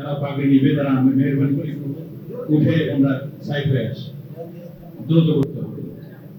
যারা পাগড়ি নিবে তারা আমি মেহরবানি করে একটু উঠে আমরা সাইড হয়ে আসি দ্রুত করতে হবে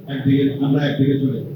একদিকে আমরা একদিকে চলে যাই।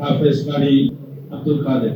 হাফেজ কারি আব্দুল কাদের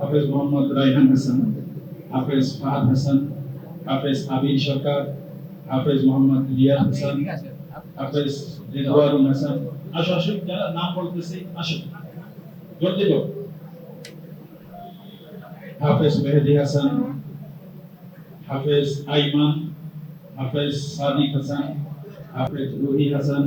হাফেজ মোহাম্মদ রাইহান হাসান হাফেজ ফাহাদ হাসান হাফেজ আবির সরকার হাফেজ মোহাম্মদ রিয়াদ হাসান হাফেজ রেদওয়ানুল হাসান আসো আসো যারা নাম বলতেছে আসো জলদি করো হাফেজ মেহেদি হাসান হাফেজ আইমান হাফেজ সাদিক হাসান হাফেজ রুহি হাসান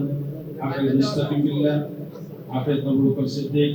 হাফেজ মুস্তাকিম বিল্লাহ হাফেজ নবরুল সিদ্দিক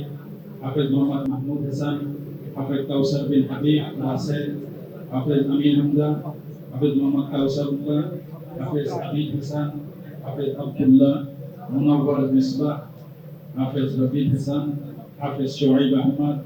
হাফেজ মোহাম্মদ মাহমুদ হাসান হাফেজ কাউসার বিন হাবিব নাসের হাফেজ আমিন হামদা হাফেজ মোহাম্মদ কাউসার উল্লাহ হাফেজ আবিদ হাসান হাফেজ আব্দুল্লাহ মুনাওয়ার মিসবাহ হাফেজ রবিন হাসান হাফেজ শোয়াইব আহমদ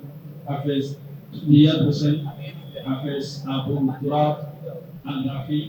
হাফেজ নিয়াদ হোসেন হাফেজ আবু তুরাব আল রাফি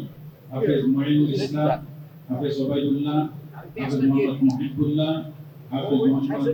হাফেজ মঈনুল ইসলাম হাফেজ ওবাইদুল্লাহ হাফেজ মোহাম্মদ মুহিবুল্লাহ হাফেজ মোহাম্মদ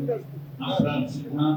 আফরান সিনহা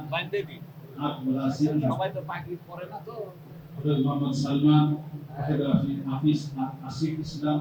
আব্দুল আসিম সবাই তো পাখি পরে না তো হাফেজ মোহাম্মদ সালমান হাফেজ হাফিজ আসিফ ইসলাম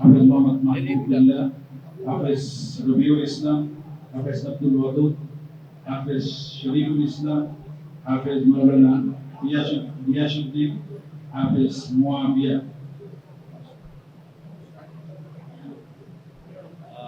হাফেজ মোহাম্মদ মাহমুদুল্লাহ হাফেজ রবিউল ইসলাম হাফেজ আব্দুল ওয়াদুদ হাফেজ শরীফুল ইসলাম হাফেজ মাওলানা ইয়াসুদ ইয়াসুদ্দিন হাফেজ মুয়াবিয়া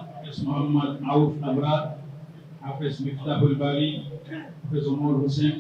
হাফেজ মোহাম্মদ আউফ আবরার হাফেজ মিফতাহুল বারি হাফেজ ওমর হোসেন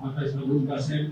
হাফেজ আবুল কাসেম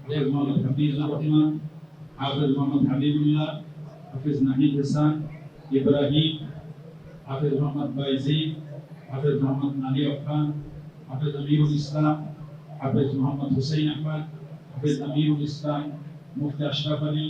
হাফেজ মোহাম্মদ হাফিজুর রহমান হাফেজ মোহাম্মদ হাবিবুল্লাহ হাফেজ নাহিদ হাসান ইব্রাহিম হাফেজ মোহাম্মদ বাইজিদ হাফেজ মোহাম্মদ আলী আফান হাফেজ আমিরুল ইসলাম হাফেজ মোহাম্মদ হুসাইন আহমদ হাফেজ আমিরুল ইসলাম মুফতি আশরাফ আলী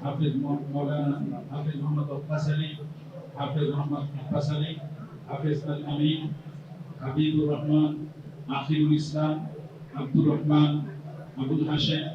হাফেজ মৌলানা হাফেজ মোহাম্মদ আব্বাস আলী হাফেজ মোহাম্মদ আব্বাস আলী হাফেজ আল আমিন হাবিবুর রহমান আখিরুল ইসলাম আব্দুর রহমান আবুল হাশেম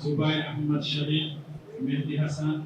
জুবাইর আহমদ শরীফ মেহদি হাসান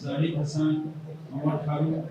জাহিদ হাসান ওমর ফারুক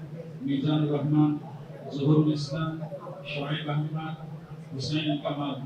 মিজানুর রহমান জহুরুল ইসলাম শোয়েব আহমদ হুসাইন কামাল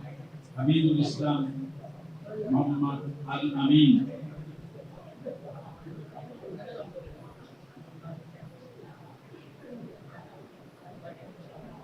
হামিদুল ইসলাম মোহাম্মদ আল আমিন।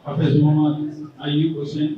হাফেজ মোহাম্মদ আইয়ুব হোসেন,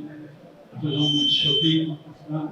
হাফেজ মোহাম্মদ শফিক ইসলাম,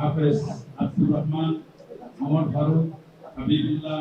হাফেজ আব্দুর রহমান মোহাম্মদ ফারুক, হাবিবুল্লাহ,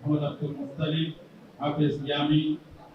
মোহাম্মদ আব্দুল মুত্তালিব হাফেজ ইয়ামি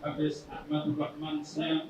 হাফেজ আহমদুর রহমান সিয়াম,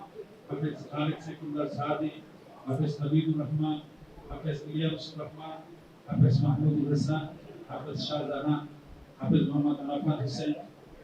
হাফেজ খালিদ সেকুল্লাহ সাদি হাফেজ হাবিবুর রহমান হাফেজ ইলিয়াস রহমান হাফেজ মাহমুদুল হাসান হাফেজ শাহজাহান হাফেজ মোহাম্মদ আরাফাত হোসেন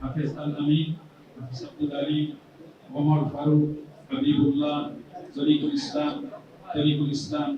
হাফেজ আল আমিন হাফেজ আব্দুল আলী ওমর ফারুক হাবিবুল্লাহ তরিকুল ইসলাম তরিকুল ইসলাম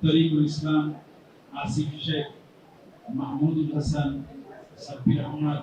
তরিকুল ইসলাম আসিফ শেখ মাহমুদুল হাসান সাব্বির আহমদ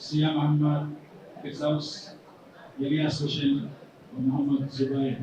সিয়াম আহমদ ফিরদাউস ইলিয়াস হোসেন ও মোহাম্মদ জুবাইর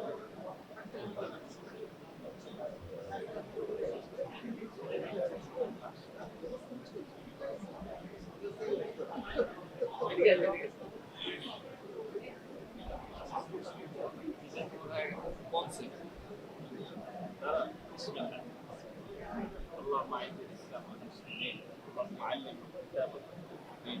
اللهم اعز الاسلام والمسلمين اللهم علم الكتاب والمسلمين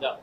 لا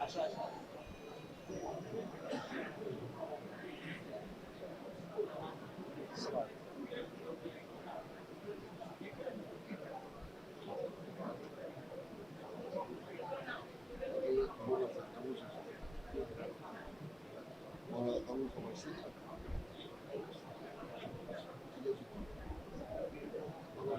Aşağı aşağı.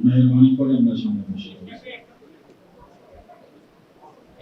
মেহরবানি করে আমরা সামনে বসে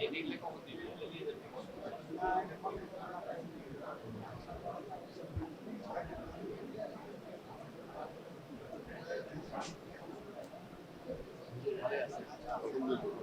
এই দেখলে কখন দিবে?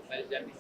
তাহলে জানি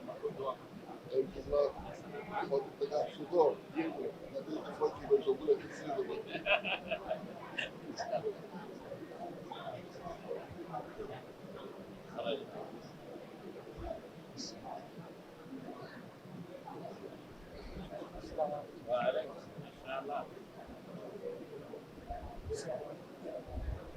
ছিলেন না। আলিয়ার কি অবস্থা ভালো আছে তো হ্যাঁ সুস্থ ওয়ালাইকুম আসসালাম নাম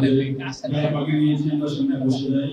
আমি আমার তাদের ছাত্রদের কাজটা যারা বাকি নিয়েছি আমরা সামনে বসে যাই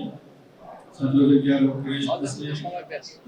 ছাত্রদেরকে আরও ক্রেশ আছে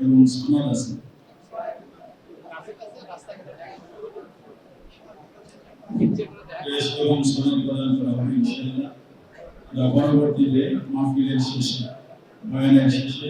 এবং সনদ আছে। কাছে কাছে রাস্তাঘাটে দেখা ইচ্ছে করে দেখা ক্রেশ এবং সনদ প্রদান করা হবে ইনশাআল্লাহ। যা পরবর্তীতে মাহফিলের শেষে বয়ানের শেষে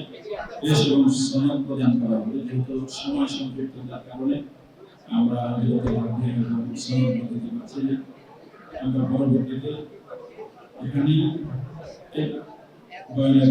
ক্রেশ এবং সনদ প্রদান করা হবে। যেহেতু সময় সংক্ষিপ্ততার কারণে আমরা বিগত মধ্যে এবং সনদ দিতে না। আমরা পরবর্তীতে এখানে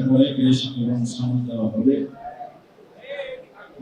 পরে ক্রেশ এবং সনদ দেওয়া হবে।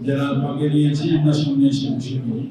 যারা ভাগে নিয়েছি আমরা সামনে এসে বসে পড়ি।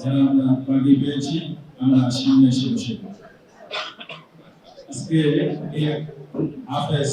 যারা আমরা ভাগে পেয়েছি, আমরা সামনে এসে বসে পড়ি। আজকে এই হাফেজ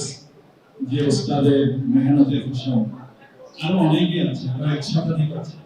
যে ওস্তাদের মেহনতের ফসল আরও অনেকে আছে আরও এক শতাধিক আছে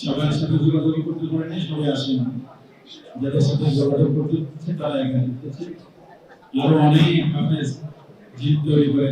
সবার সাথে যোগাযোগ করতে পারেনি, সবাই আসে না যাদের সাথে যোগাযোগ করতে হচ্ছে, তারা এখানে এসেছে। আরও অনেক হাফেজ জিদ তৈরি করে।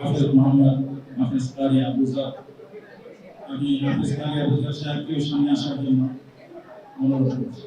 হাফেজ মোহাম্মদ হাফেজ কারি আবুজা আমি হাফেজ কারি আবুজা সাহেবকেও সামনে আসার জন্য অনুরোধ করছি।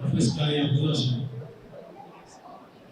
হাফেজ কারি আবুজা সাহেব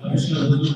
হাফেজ কারি আবুজা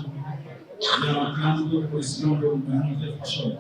যারা অক্লান্ত পরিশ্রম এবং মেহনতের ফসল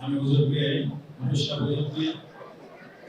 আমি হুজুরকে ভবিষ্যৎ হুজুরকে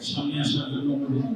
সামনে আসার জন্য অনুরোধ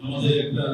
আমাদের একটা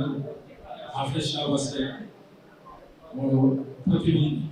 হাফেজ সাহেব আছে বড় প্রতিবন্ধী,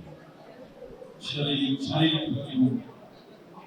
শারীরিক শারীরিক প্রতিবন্ধী,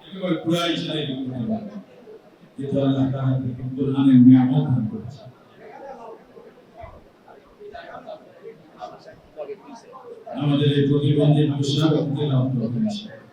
একেবারে পুরাই শারীরিক প্রতিবন্ধী যেটা আল্লাহ নিয়ামত দান করেছে আমাদের এই প্রতিবন্ধী মানুষরা তেলাওয়াত করবেন ইনশাআল্লাহ।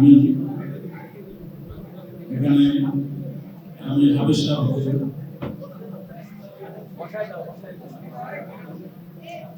আমি এখানে আমি বসাই দাও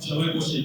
সবাই বসে।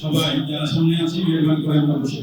সবাই যারা সামনে আছি, মেহরবানি করে আমরা বসে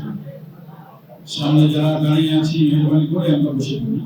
সামনে যারা দাঁড়িয়ে আছি, মেহরবানি করে আমরা বসে পড়ি।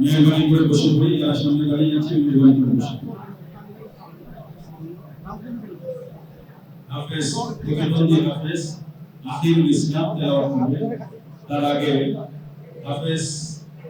মেহরবানি করে বসে পড়ি, যারা সামনে দাঁড়িয়ে আছি, মেহরবানি করে বসে পড়ি। হাফেজ হাফেজ। আখিরুল ইসলাম তেলাওয়াত করবে তার আগে হাফেজ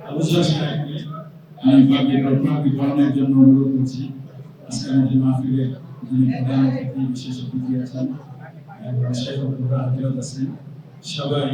আবুজা সাহেবকে আমি বাকি ঘটনাটি পালনের জন্য অনুরোধ করছি। আজকে আমাদের মাহফিলে যিনি প্রধান অতিথি, বিশেষ অতিথি আছেন সবাই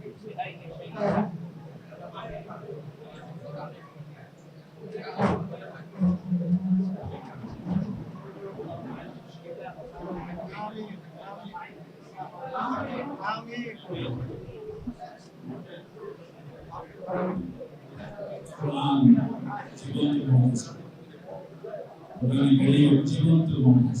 জীবন্ত মহাকাশ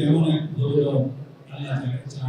এমন এক দৌলত আল্লাহ তাকে চান